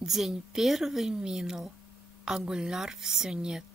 День первый минул, а Гульнар все нет.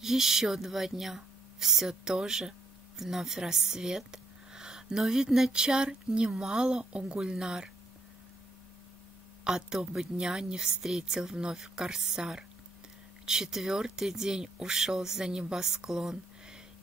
Еще два дня, все то же, вновь рассвет. Но, видно, чар немало у Гульнар. А то бы дня не встретил вновь корсар. Четвертый день ушел за небосклон,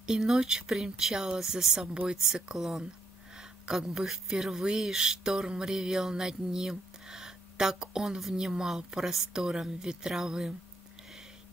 И ночь примчала за собой циклон. Как бы впервые шторм ревел над ним, Так он внимал просторам ветровым.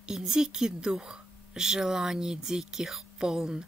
И дикий дух желаний диких полн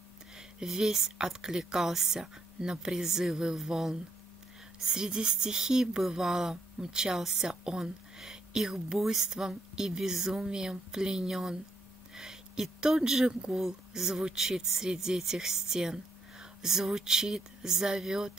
Весь откликался на призывы волн. Среди стихий бывало мчался он, Их буйством и безумием пленен. И тот же гул звучит среди этих стен — Звучит, зовет,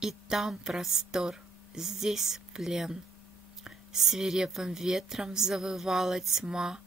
и там простор, здесь плен. Свирепым ветром завывала тьма,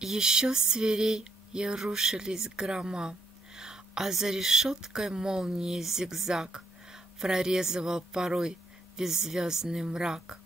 Еще свирей и рушились грома, А за решеткой молнии зигзаг Прорезывал порой беззвездный мрак.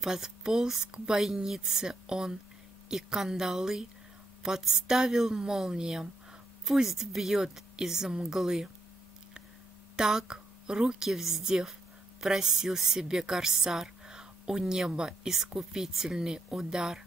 Подполз к бойнице он, и кандалы Подставил молниям, пусть бьет из мглы. Так, руки вздев, просил себе корсар У неба искупительный удар,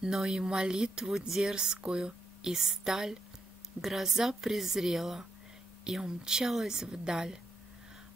Но и молитву дерзкую, и сталь Гроза презрела и умчалась вдаль.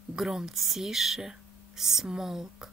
Гром тише смолк,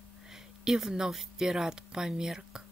и вновь пират померк,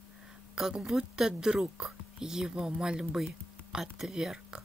Как будто друг его мольбы отверг.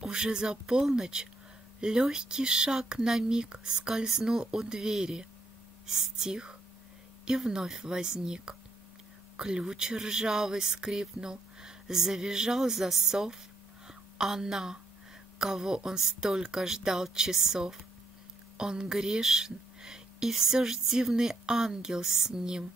Уже за полночь Легкий шаг на миг скользнул у двери, Стих и вновь возник. Ключ ржавый скрипнул, Завизжал засов. Она, кого он столько ждал часов, Он грешен, и все ж дивный ангел с ним,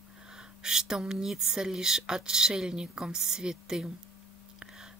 Что мнится лишь отшельником святым.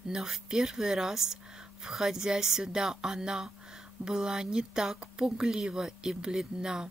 Но в первый раз, входя сюда, она — была не так пуглива и бледна.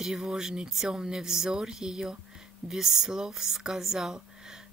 Тревожный темный взор ее без слов сказал,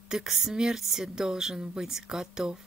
Ты к смерти должен быть готов.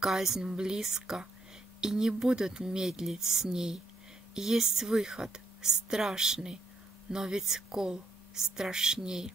Казнь близко, и не будут медлить с ней. Есть выход, страшный, но ведь кол страшней.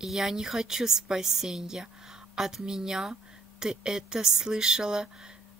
Я не хочу спасенья, от меня ты это слышала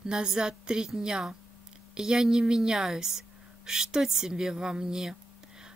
назад три дня — я не меняюсь. Что тебе во мне?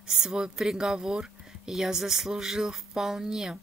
Свой приговор я заслужил вполне.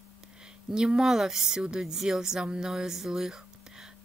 Немало всюду дел за мною злых,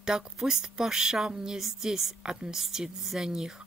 Так пусть Паша мне здесь отмстит за них.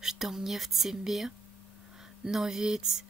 Что мне в тебе? Но ведь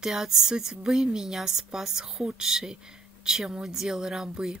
ты от судьбы меня спас худший, чем удел рабы.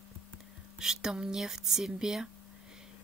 Что мне в тебе?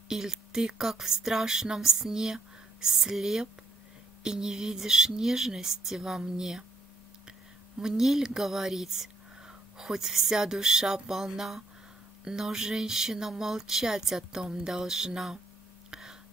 Иль ты, как в страшном сне, слеп и не видишь нежности во мне? Мне ли говорить, хоть вся душа полна, но женщина молчать о том должна.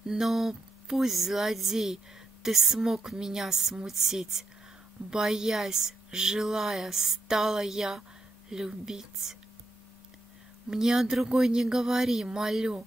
Но пусть, злодей, ты смог меня смутить, Боясь, желая, стала я любить. Мне о другой не говори, молю,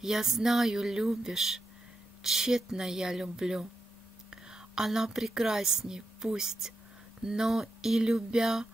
я знаю, любишь, тщетно я люблю. Она прекрасней, пусть, но и любя,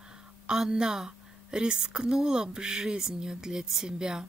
она рискнула б жизнью для тебя.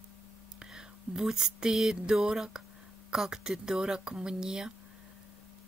Будь ты ей дорог, как ты дорог мне,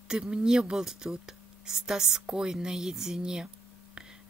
Ты мне был тут с тоской наедине.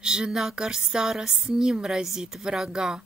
Жена Корсара с ним разит врага,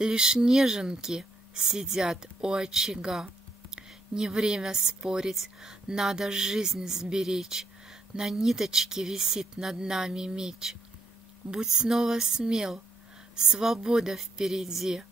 Лишь неженки сидят у очага. Не время спорить, надо жизнь сберечь, На ниточке висит над нами меч. Будь снова смел, свобода впереди.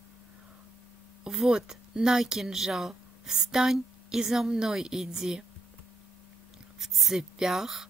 Вот, на кинжал, встань и за мной иди. В цепях?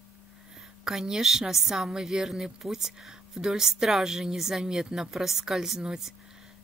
Конечно, самый верный путь Вдоль стражи незаметно проскользнуть,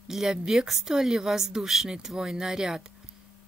для бегства ли воздушный твой наряд?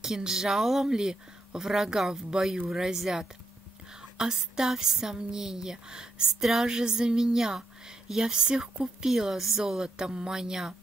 Кинжалом ли врага в бою разят? Оставь сомнения, стражи за меня, Я всех купила золотом маня.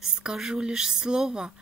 Скажу лишь слово,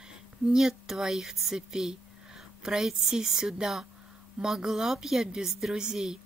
нет твоих цепей, Пройти сюда могла б я без друзей.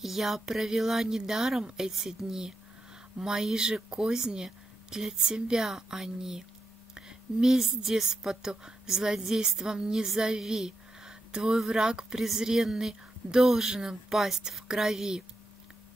Я провела недаром эти дни, Мои же козни для тебя они. Месть деспоту злодейством не зови, Твой враг презренный должен пасть в крови.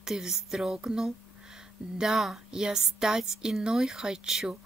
Ты вздрогнул? Да, я стать иной хочу,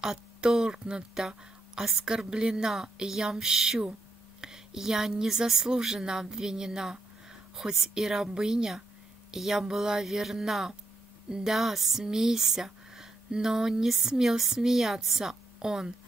Отторгнута, оскорблена, я мщу. Я незаслуженно обвинена, Хоть и рабыня, я была верна. Да, смейся, но не смел смеяться он —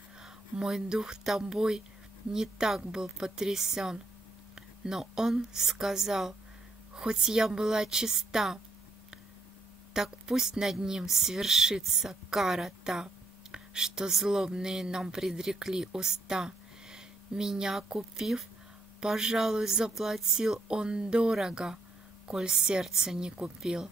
мой дух тобой не так был потрясен. Но он сказал, хоть я была чиста, Так пусть над ним свершится кара та, Что злобные нам предрекли уста. Меня купив, пожалуй, заплатил он дорого, Коль сердце не купил.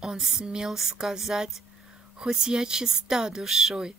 Он смел сказать, хоть я чиста душой,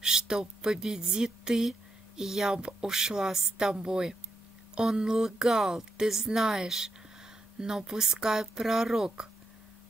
что победи ты, я б ушла с тобой. Он лгал, ты знаешь, но пускай пророк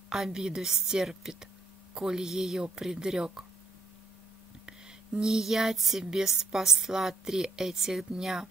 обиду стерпит, коль ее предрек. Не я тебе спасла три этих дня,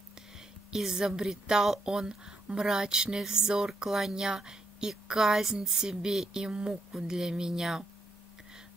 Изобретал он мрачный взор клоня И казнь тебе и муку для меня.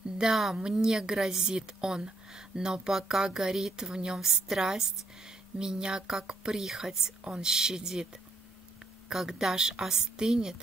Да, мне грозит он — но пока горит в нем страсть, Меня как прихоть он щадит. Когда ж остынет,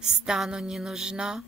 стану не нужна,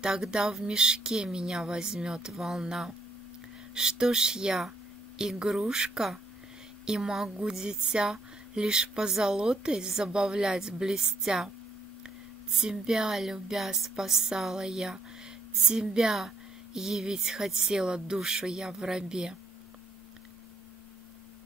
Тогда в мешке меня возьмет волна. Что ж я, игрушка, И могу дитя Лишь позолотой забавлять блестя? Тебя, любя, спасала я, Тебя, Явить хотела душу я в рабе.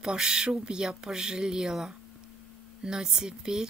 Пошуб я пожалела, но теперь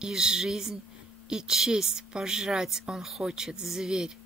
и жизнь, и честь пожрать он хочет, зверь.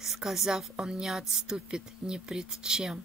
Сказав, он не отступит ни пред чем.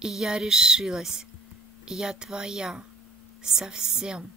И я решилась, я твоя, совсем.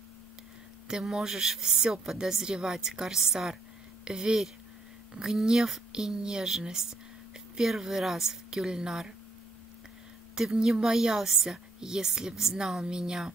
Ты можешь все подозревать, корсар, верь, гнев и нежность первый раз в Гюльнар. Ты б не боялся, если б знал меня.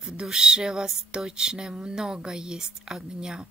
В душе восточной много есть огня.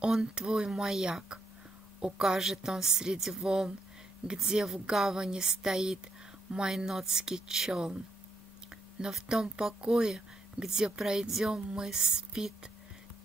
Он твой маяк, укажет он среди волн, Где в гавани стоит майнотский челн. Но в том покое, где пройдем мы, спит,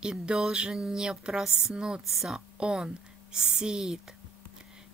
И должен не проснуться он, сиит.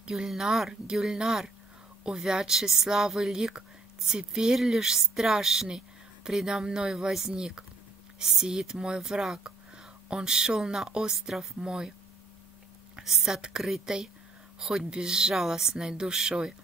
Гюльнар, Гюльнар, увядший славы лик, Теперь лишь страшный предо мной возник. Сидит мой враг, он шел на остров мой С открытой, хоть безжалостной душой.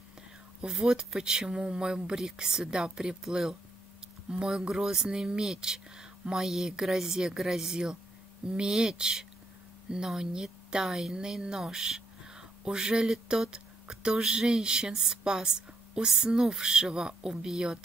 Вот почему мой брик сюда приплыл. Мой грозный меч моей грозе грозил. Меч, но не тайный нож. Уже ли тот, кто женщин спас, уснувшего убьет?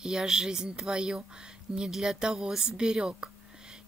Я жизнь твою не для того сберег.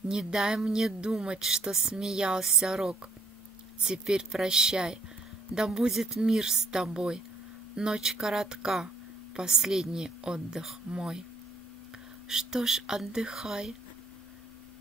Не дай мне думать, что смеялся рок. Теперь прощай, да будет мир с тобой. Ночь коротка, последний отдых мой. Что ж, отдыхай,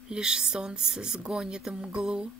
лишь солнце сгонит мглу,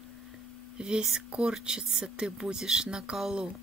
Весь корчиться ты будешь на колу.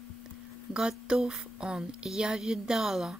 Готов он, я видала.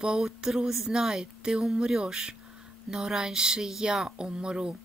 Поутру, знай, ты умрешь, но раньше я умру.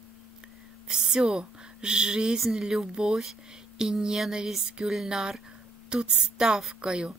Все, жизнь, любовь и ненависть Гюльнар тут ставкою,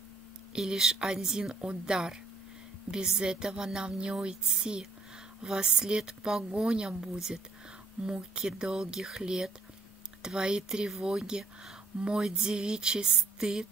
и лишь один удар. Без этого нам не уйти, во след погоня будет, муки долгих лет — твои тревоги, мой девичий стыд,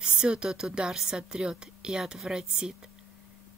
Все тот удар сотрет и отвратит.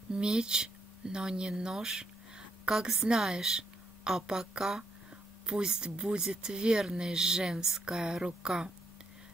Меч, но не нож, как знаешь, а пока Пусть будет верной женская рука.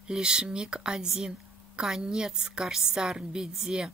Лишь миг один, конец, корсар, беде.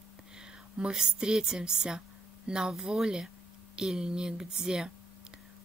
Мы встретимся на воле или нигде.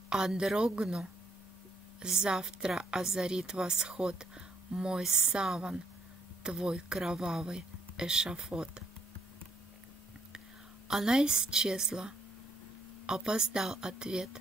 А дрогну, завтра озарит восход Мой саван, твой кровавый эшафот. Она исчезла, опоздал ответ,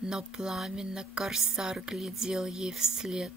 Но пламенно корсар глядел ей вслед,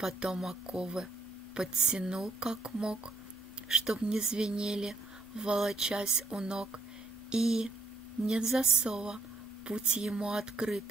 Потом оковы подтянул как мог, Чтоб не звенели, волочась у ног, И нет засова, путь ему открыт,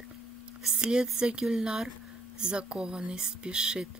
Вслед за Гюльнар закованный спешит.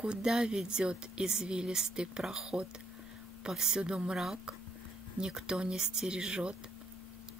Куда ведет извилистый проход? Повсюду мрак, никто не стережет.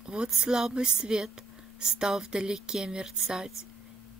Вот слабый свет стал вдалеке мерцать.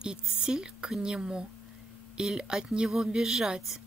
Идти к нему или от него бежать?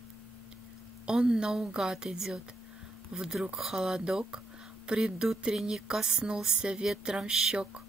Он наугад идет. Вдруг холодок предутренний коснулся ветром щек.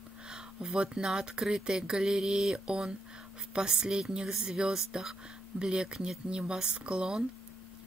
Вот на открытой галерее он в последних звездах блекнет небосклон,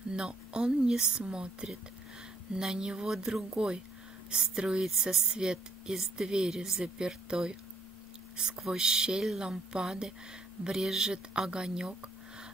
но он не смотрит, на него другой струится свет из двери запертой. Сквозь щель лампады брежет огонек,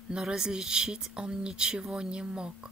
но различить он ничего не мог.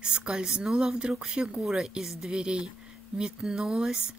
Скользнула вдруг фигура из дверей, метнулась,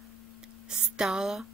стала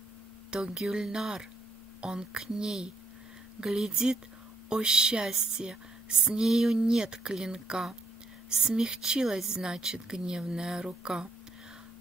то Гюльнар, он к ней. Глядит, о счастье, с нею нет клинка. Смягчилась, значит, гневная рука.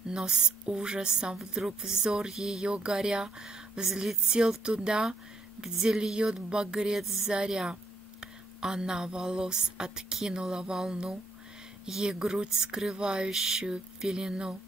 Но с ужасом вдруг взор ее горя Взлетел туда, где льет багрец заря. Она волос откинула волну, Ей грудь скрывающую пелену.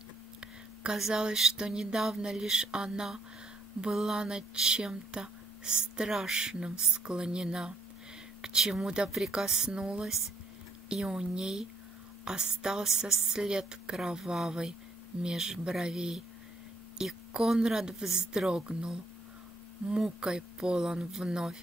Казалось, что недавно лишь она — была над чем-то страшным склонена, к чему-то прикоснулась, и у ней остался след кровавый меж бровей, и Конрад вздрогнул, мукой полон вновь.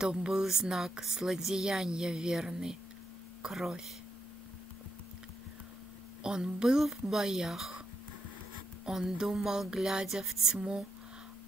То был знак злодеяния верный — кровь. Он был в боях, он думал, глядя в тьму,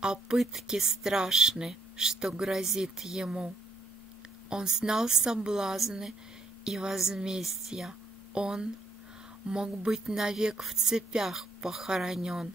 а пытки страшны, что грозит ему. Он знал соблазны и возмездия, он мог быть навек в цепях похоронен.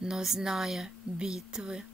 Но зная битвы,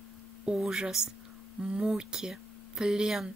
ужас, муки, плен,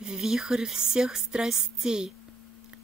вихрь всех страстей,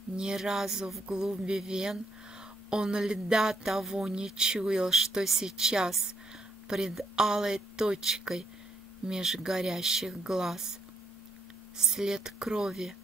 ни разу в глуби вен он льда того не чуял, что сейчас пред алой точкой меж горящих глаз. След крови,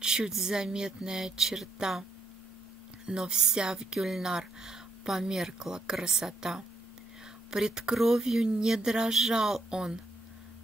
чуть заметная черта, но вся в Гюльнар померкла красота. Пред кровью не дрожал он,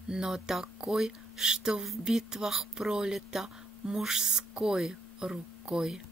но такой, что в битвах пролито мужской рукой.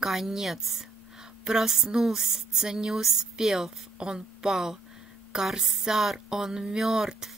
Конец. Проснулся, не успел, он пал. Корсар, он мертв.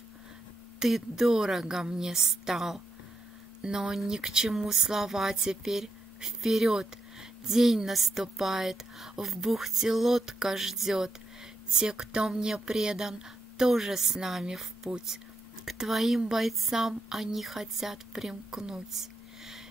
Ты дорого мне стал. Но ни к чему слова теперь. Вперед, день наступает, В бухте лодка ждет. Те, кто мне предан, тоже с нами в путь. К твоим бойцам они хотят примкнуть.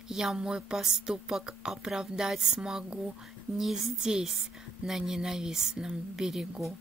Я мой поступок оправдать смогу не здесь, на ненавистном берегу.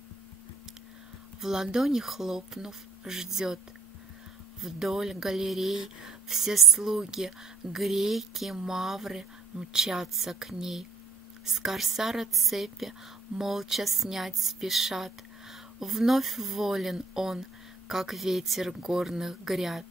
В ладони хлопнув, ждет. Вдоль галерей все слуги, греки, мавры мчатся к ней. С корсара цепи молча снять спешат. Вновь волен он, как ветер горных гряд.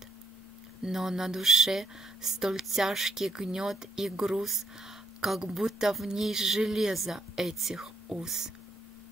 Но на душе столь тяжкий гнет и груз — как будто в ней железо этих уз.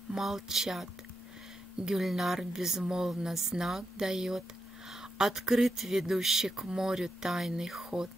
Молчат. Гюльнар безмолвно знак дает, Открыт ведущий к морю тайный ход.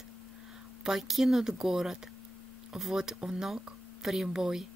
Покинут город, вот у ног прибой,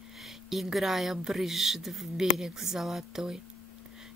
Играя брызжет в берег золотой.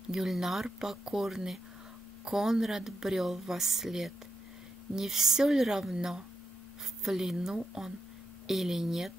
Гюльнар покорный Конрад брел во след. Не все ли равно, в плену он или нет?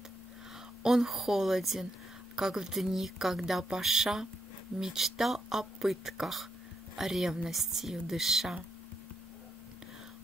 Он холоден, как в дни, когда Паша Мечтал о пытках, ревностью дыша.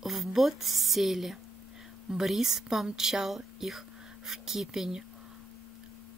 В бот сели, бриз помчал их в кипень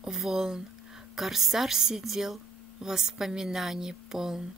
волн. Корсар сидел, воспоминаний полн,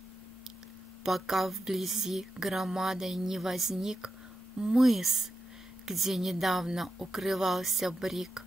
Пока вблизи громадой не возник мыс, Где недавно укрывался брик.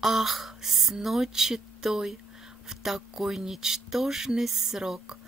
Ах, с ночи той в такой ничтожный срок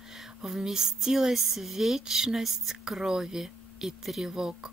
Вместилась вечность крови и тревог,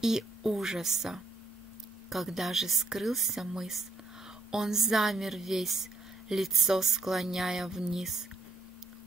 И ужаса. Когда же скрылся мыс, Он замер весь, лицо склоняя вниз.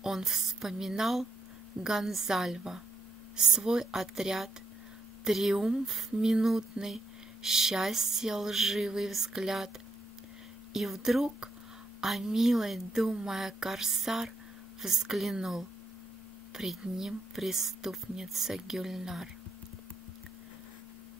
Он вспоминал Гонзальва, свой отряд, Триумф минутный, счастье лживый взгляд. И вдруг, о милой думая, корсар взглянул, Пред ним преступница Гюльнар.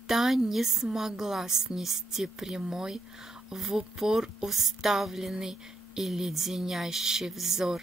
Та не смогла снести прямой, В упор уставленный и леденящий взор.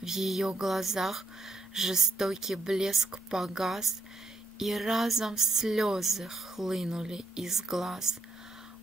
В ее глазах жестокий блеск погас, И разом слезы хлынули из глаз.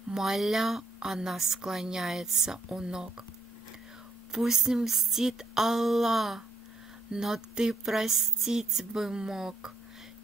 Моля, она склоняется у ног. Пусть мстит Аллах, но ты простить бы мог,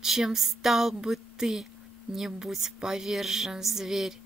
Чем стал бы ты, не будь повержен зверь.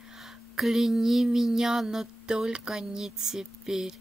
Кляни меня, но только не теперь.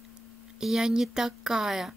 Я не такая.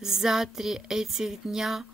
За три этих дня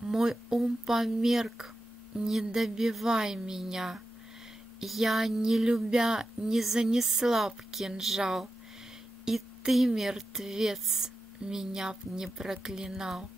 Мой ум померк, не добивай меня. Я, не любя, не занесла б кинжал, И ты, мертвец, меня не проклинал.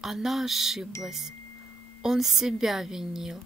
Она ошиблась, он себя винил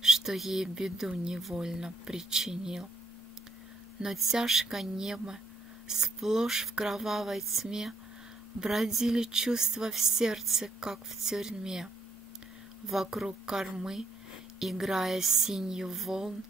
что ей беду невольно причинил. Но тяжко небо, сплошь в кровавой тьме, Бродили чувства в сердце, как в тюрьме. Вокруг кормы, играя синью волн,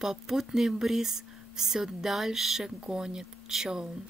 Попутный бриз все дальше гонит челн.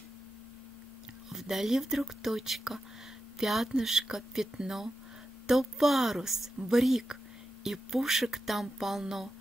Вдали вдруг точка, пятнышко, пятно, То парус, брик — и пушек там полно.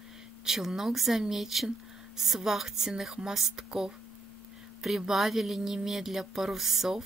Челнок замечен с вахтенных мостков. Прибавили немедля парусов,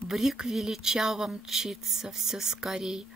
Брик величаво мчится все скорей,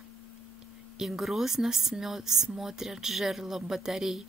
И грозно смотрят жерла батарей.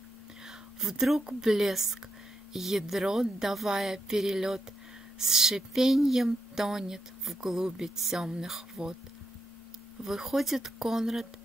Вдруг блеск, ядро, давая перелет, С шипеньем тонет в глуби темных вод. Выходит Конрад —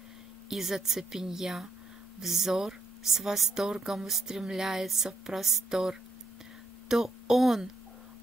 из оцепенья. Взор с восторгом устремляется в простор. То он,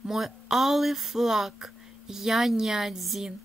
мой алый флаг, я не один,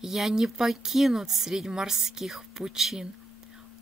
Я не покинут средь морских пучин.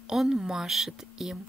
Он машет им,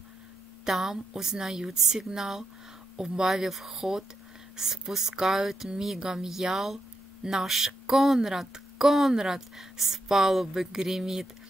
там узнают сигнал, Убавив ход, спускают мигом ял. Наш Конрад, Конрад с палубы гремит —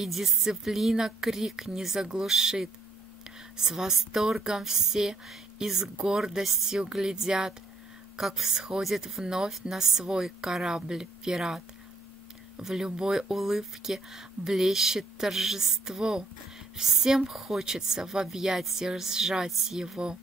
и дисциплина крик не заглушит. С восторгом все и с гордостью глядят, как всходит вновь на свой корабль пират. В любой улыбке блещет торжество, Всем хочется в объятиях сжать его.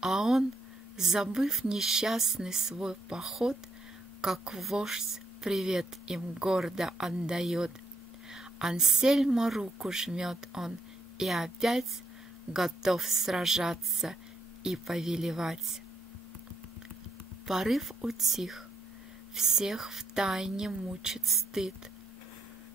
А он, забыв несчастный свой поход, Как вождь привет им гордо отдает — Ансельма руку жмет он и опять готов сражаться и повелевать. Порыв утих, всех в тайне мучит стыд,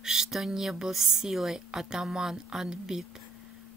Что не был силой атаман отбит.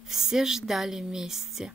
Все ждали мести,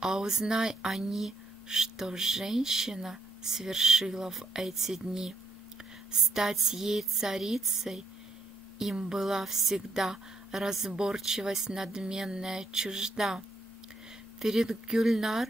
а узнай они, Что женщина свершила в эти дни. Стать ей царицей — им была всегда разборчивость надменная чужда. Перед Гюльнар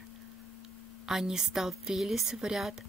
они столпились в ряд,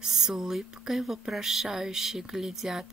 С улыбкой вопрошающей глядят.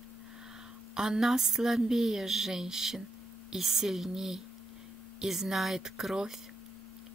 Она слабее женщин и сильней, и знает кровь,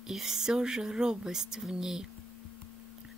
и все же робость в ней.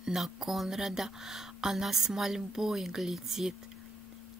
На Конрада она с мольбой глядит,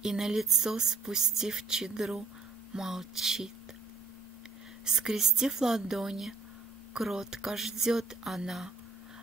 и на лицо спустив чедру, молчит. Скрестив ладони, кротко ждет она,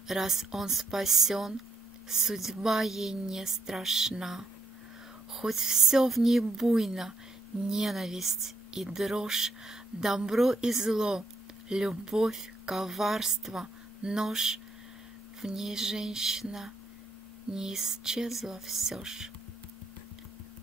раз он спасен, судьба ей не страшна. Хоть все в ней буйно, ненависть и дрожь, добро и зло, любовь, коварство, нож, в ней женщина не исчезла все ж.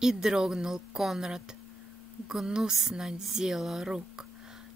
И дрогнул Конрад, гнусно дело рук,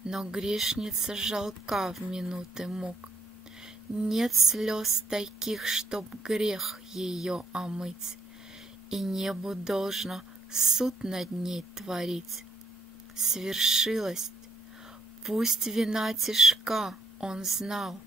но грешница жалка в минуты мук. Нет слез таких, чтоб грех ее омыть, И небу должно суд над ней творить. Свершилось, пусть вина тяжка, он знал,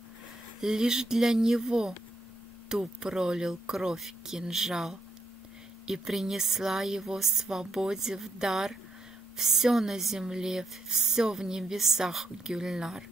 Лишь для него ту пролил кровь кинжал — и принесла его свободе в дар. Все на земле, все в небесах Гюльнар.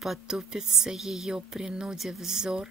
Потупится ее, принудив взор,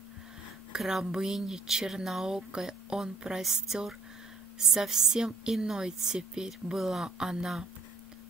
К рабыне черноокой он простер, Совсем иной теперь была она,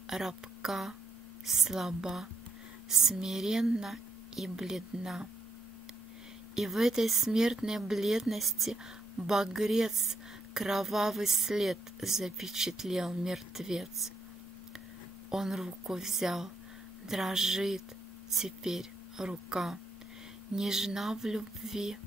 Рабка, слаба, смиренна и бледна. И в этой смертной бледности Багрец Кровавый след запечатлел мертвец. Он руку взял, дрожит теперь рука, Нежна в любви,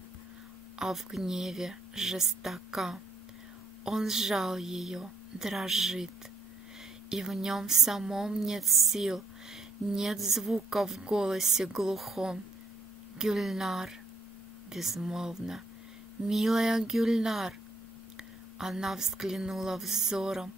а в гневе жестока. Он сжал ее, дрожит, И в нем самом нет сил, Нет звука в голосе глухом. Гюльнар, безмолвно, милая Гюльнар, она взглянула взором,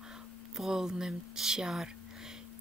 полным чар,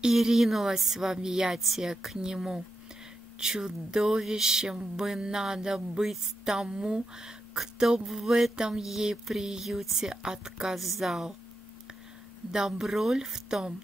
И ринулась в объятия к нему. Чудовищем бы надо быть тому, Кто б в этом ей приюте отказал. Добро ль в том,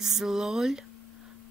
зло ль?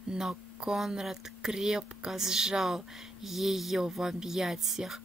Но Конрад крепко сжал ее в объятиях,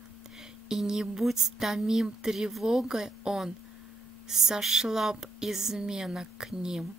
И не будь томим тревогой он — сошла б измена к ним.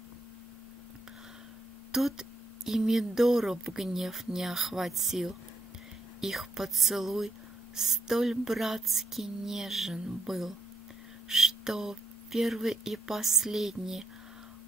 Тут и Мидору б гнев не охватил, Их поцелуй столь братски нежен был, Что первый и последний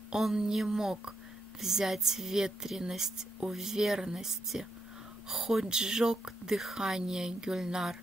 он не мог Взять ветренность у верности, Хоть сжег дыхание Гюльнар,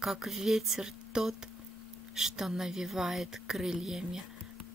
Как ветер тот — что навивает крыльями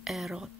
Эрот.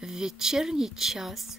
В вечерний час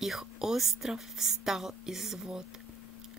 их остров встал из вод.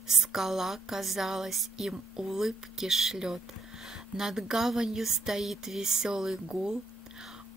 Скала, казалось, им улыбки шлет. Над гаванью стоит веселый гул,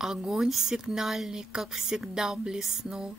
Огонь сигнальный, как всегда, блеснул.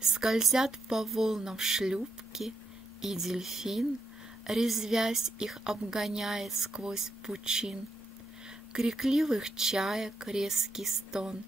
Скользят по волнам шлюпки, И дельфин, резвясь, их обгоняет сквозь пучин — крикливых чаек резкий стон,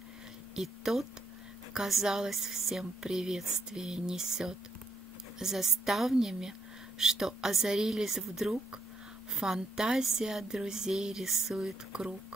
И тот, казалось, всем приветствие несет. За ставнями, что озарились вдруг, Фантазия друзей рисует круг.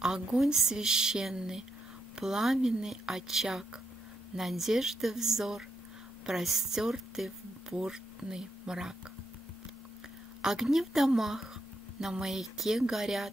Огонь священный, пламенный очаг, Надежды взор, простертый в бурный мрак. Огни в домах на маяке горят,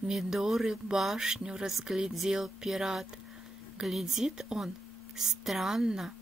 Мидоры башню разглядел пират. Глядит он странно,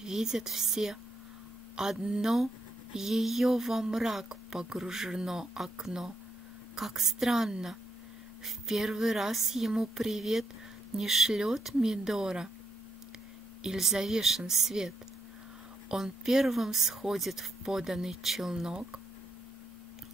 видят все. Одно ее во мрак погружено окно. Как странно, в первый раз ему привет не шлет Мидора. Иль завешен свет. Он первым сходит в поданный челнок,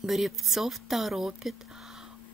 Гребцов торопит,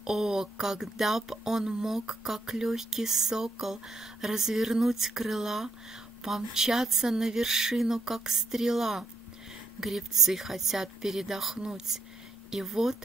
о, когда б он мог, как легкий сокол, развернуть крыла, помчаться на вершину, как стрела. Гребцы хотят передохнуть, и вот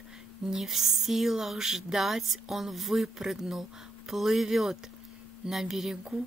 не в силах ждать он выпрыгнул, плывет на берегу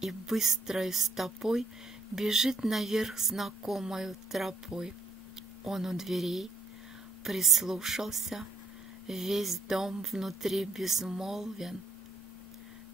и быстрой стопой Бежит наверх знакомою тропой. Он у дверей прислушался, Весь дом внутри безмолвен,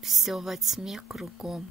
Все во тьме кругом.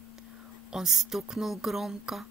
Он стукнул громко,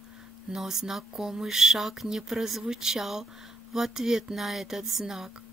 но знакомый шаг не прозвучал В ответ на этот знак.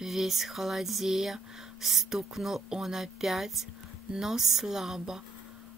Весь холодея стукнул он опять, но слабо,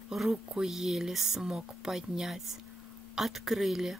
Руку еле смог поднять. Открыли.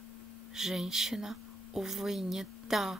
Женщина, увы, не та,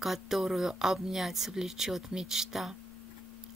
которую обнять влечет мечта.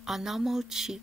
Она молчит,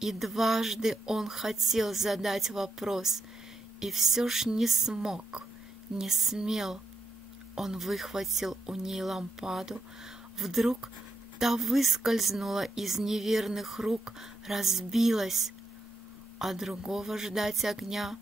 и дважды он хотел задать вопрос, и все ж не смог, не смел. Он выхватил у ней лампаду, вдруг та выскользнула из неверных рук, разбилась, а другого ждать огня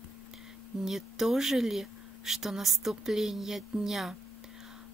не то же ли, что наступление дня —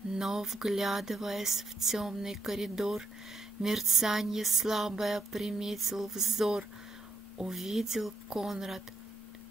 но, вглядываясь в темный коридор, Мерцанье слабое приметил взор, Увидел Конрад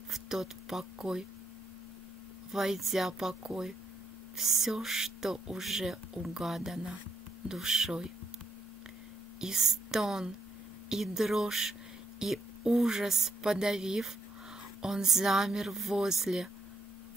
в тот покой. Войдя покой, все, что уже угадано душой. И стон, и дрожь, и ужас подавив, Он замер возле,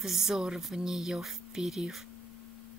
взор в нее вперив.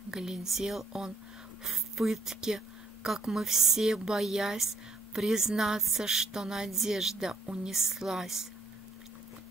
Глядел он в пытке, как мы все, боясь, Признаться, что надежда унеслась.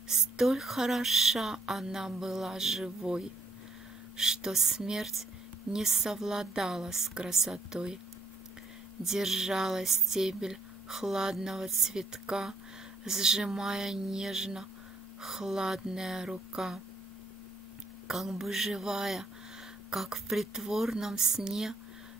Столь хороша она была живой, Что смерть не совладала с красотой. Держала стебель хладного цветка, Сжимая нежно хладная рука. Как бы живая — как в притворном сне,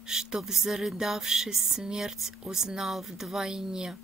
Чтоб зарыдавший смерть узнал вдвойне.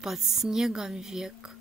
Под снегом век,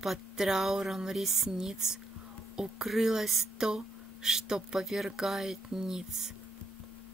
под трауром ресниц Укрылось то, что повергает ниц.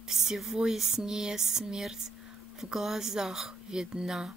Всего яснее смерть в глазах видна,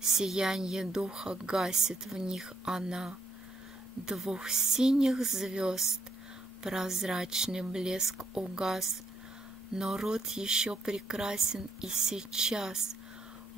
Сиянье духа гасит в них она. Двух синих звезд Прозрачный блеск угас, но рот еще прекрасен и сейчас,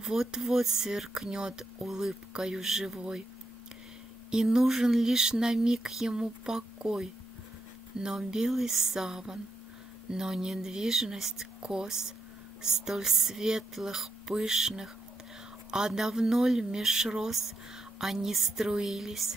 Вот-вот сверкнет улыбкою живой, И нужен лишь на миг ему покой, Но белый саван, но недвижность кос, Столь светлых, пышных, а давно ль меж роз Они струились,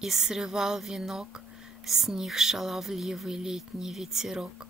и срывал венок с них шаловливый летний ветерок,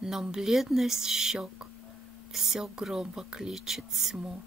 Но бледность щек все гроба кличет тьму,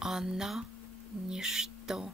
Она — ничто.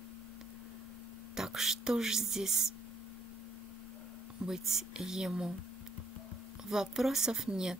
Так что ж здесь быть ему? Вопросов нет.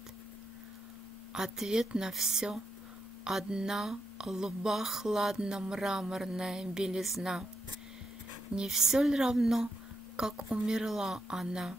Ответ на все — одна лба хладно-мраморная белизна. Не все ли равно, как умерла она.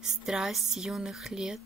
Страсть юных лет,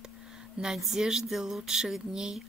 надежды лучших дней,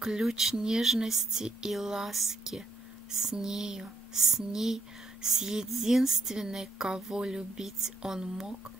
Ключ нежности и ласки с нею, с ней, С единственной, кого любить он мог,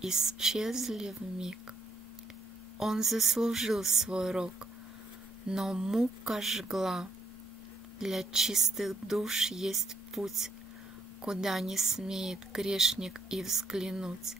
Исчезли в миг. Он заслужил свой рок, но мука жгла. Для чистых душ есть путь куда не смеет грешник и взглянуть.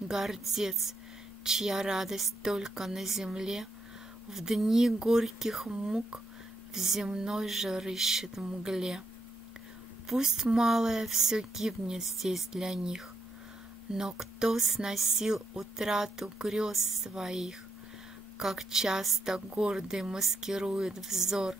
Гордец, чья радость только на земле, В дни горьких мук в земной же рыщет мгле. Пусть малое все гибнет здесь для них, Но кто сносил утрату грез своих, Как часто гордый маскирует взор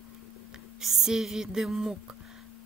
Все виды мук,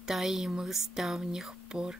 таимых с давних пор,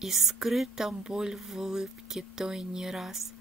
И скрыта боль в улыбке той не раз,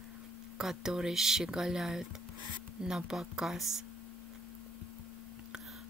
Которой щеголяют на показ.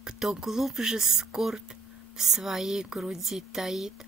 Кто глубже скорбь в своей груди таит,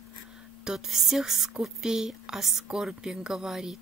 Тот всех скупей о скорби говорит.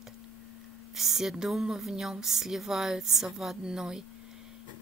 Все думы в нем сливаются в одной,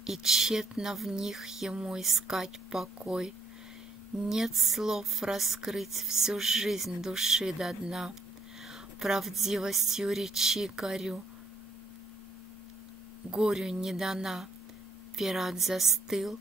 И тщетно в них ему искать покой — нет слов раскрыть всю жизнь души до дна. Правдивостью речи горю, горю не дана. Пират застыл,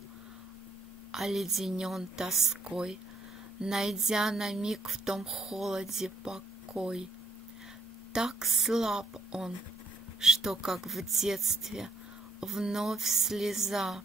оледенен тоской, Найдя на миг в том холоде покой. Так слаб он, что, как в детстве, Вновь слеза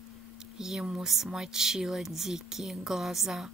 ему смочила дикие глаза.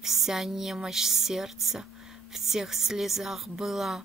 Вся немощь сердца в тех слезах была,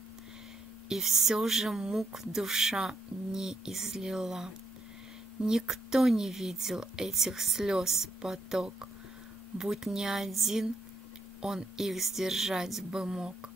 И все же мук душа не излила. Никто не видел этих слез поток, Будь не один, он их сдержать бы мог.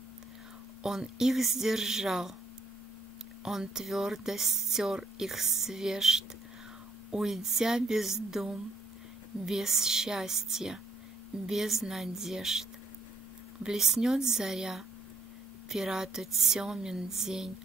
Он их сдержал, он твердо стер их свежд, Уйдя без дум, без счастья, без надежд. Блеснет заря, пирату темен день,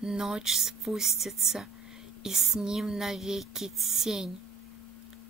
Ночь спустится — и с ним навеки тень.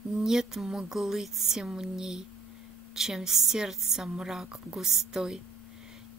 Нет мглы темней, чем сердце мрак густой,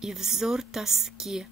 И взор тоски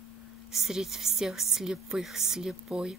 средь всех слепых слепой.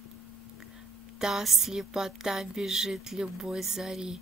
Та слепота бежит любой зари,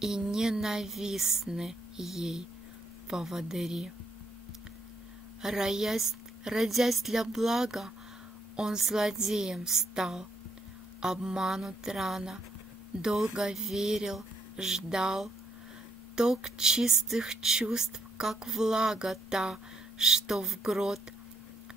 И ненавистны ей поводыри. Роясь, родясь для блага, он злодеем стал — обманут рано, Долго верил, ждал, Ток чистых чувств, как влага та, Что в грот,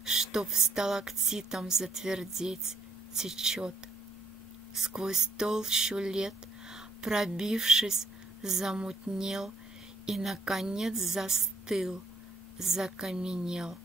что в сталактитом затвердеть течет. Сквозь толщу лет, пробившись, замутнел И, наконец, застыл, закаменел.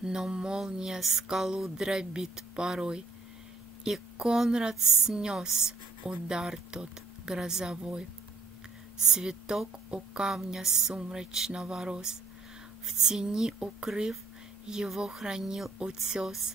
Но молния скалу дробит порой, и Конрад снес удар тот грозовой. Цветок у камня сумрачного рос, В тени укрыв, его хранил утес.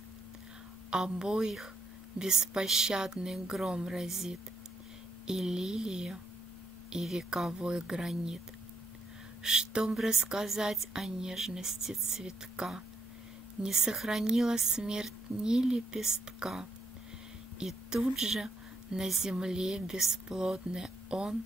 Обоих беспощадный гром разит, И лилию, и вековой гранит. Чтоб рассказать о нежности цветка, Не сохранила смерть ни лепестка — и тут же на земле бесплодный он,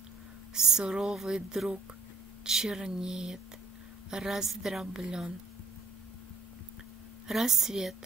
Суровый друг, чернеет, раздроблен. Рассвет.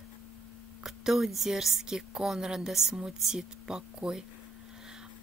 Кто дерзкий Конрада смутит покой?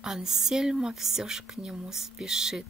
Ансельма все ж к нему спешит.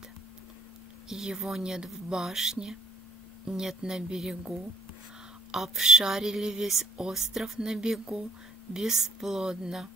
Его нет в башне, нет на берегу, Обшарили весь остров на бегу бесплодно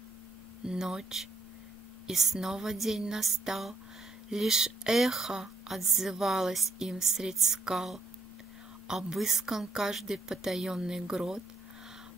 ночь, и снова день настал, Лишь эхо отзывалось им средь скал. Обыскан каждый потаенный грот,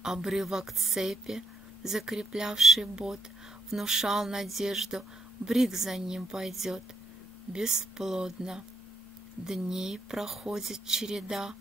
Обрывок цепи, закреплявший бот, Внушал надежду, брик за ним пойдет. Бесплодно. Дней проходит череда,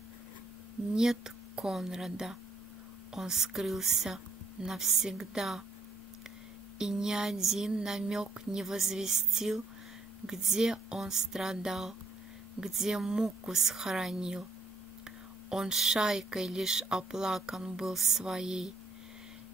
Нет Конрада, он скрылся навсегда и ни один намек не возвестил, где он страдал, где муку схоронил. Он шайкой лишь оплакан был своей,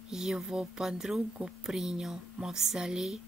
его подругу принял мавзолей.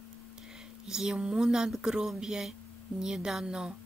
Ему надгробья не дано,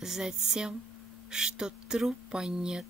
затем, что трупа нет,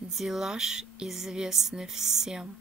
дела ж известны всем.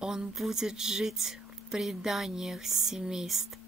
Он будет жить преданиях семейств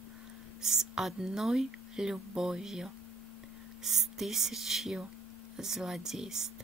с одной любовью, с тысячью злодейств.